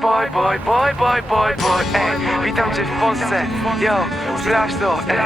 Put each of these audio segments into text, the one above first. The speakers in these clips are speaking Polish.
boy, boy, boy, boy, boy, boy, boy, ej Witam cię w Polsce, yo, sprawdź to, ej,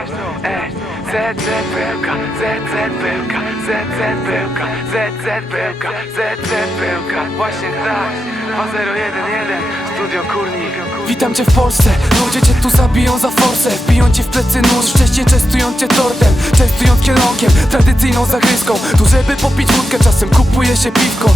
ej ZZ Bełka, ZZ Bełka, ZZ Bełka, ZZ Bełka, ZZ Bełka Właśnie tak, 2011, Studio Kurnik. Witam cię w Polsce, ludzie cię tu zabiją za forsę. Wbiją ci w plecy nóż, wcześniej częstują cię tortem. Częstując kielonkiem, tradycyjną zagryzką. Tu żeby popić wódkę, czasem kupuje się piwko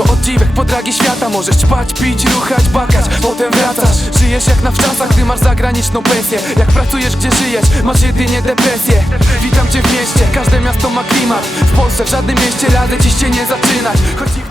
Wszystko, od dziwek po dragi świata Możesz ćpać, pić, ruchać, bakać, potem wracasz Żyjesz jak na wczasach, gdy masz zagraniczną pensję. Jak pracujesz, gdzie żyjesz, masz jedynie depresję. Witam cię w mieście, każde miasto ma klimat. W Polsce w żadnym mieście radzę dziś cię nie zaczynać. Choć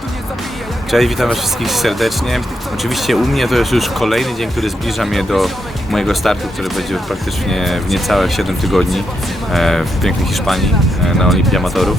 Cześć, witam was wszystkich serdecznie. Oczywiście u mnie to jest już kolejny dzień, który zbliża mnie do mojego startu, który będzie praktycznie w niecałe 7 tygodni e, w pięknej Hiszpanii e, na Olimpii Amatorów.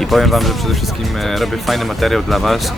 I powiem wam, że przede wszystkim e, robię fajny materiał dla was.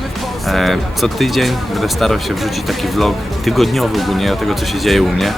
Co tydzień będę starał się wrzucić taki vlog tygodniowy ogólnie o tego, co się dzieje u mnie.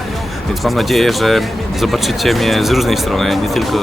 Więc mam nadzieję, że zobaczycie mnie z różnej strony, nie tylko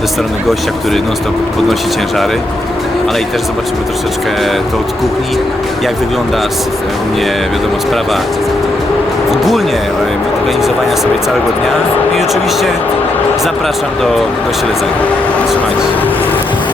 ze strony gościa, który non stop podnosi ciężary, ale i też zobaczymy troszeczkę to od kuchni, jak wygląda s- u mnie, wiadomo, sprawa ogólnie e, organizowania sobie całego dnia. No I oczywiście zapraszam do, do śledzenia. Trzymajcie się.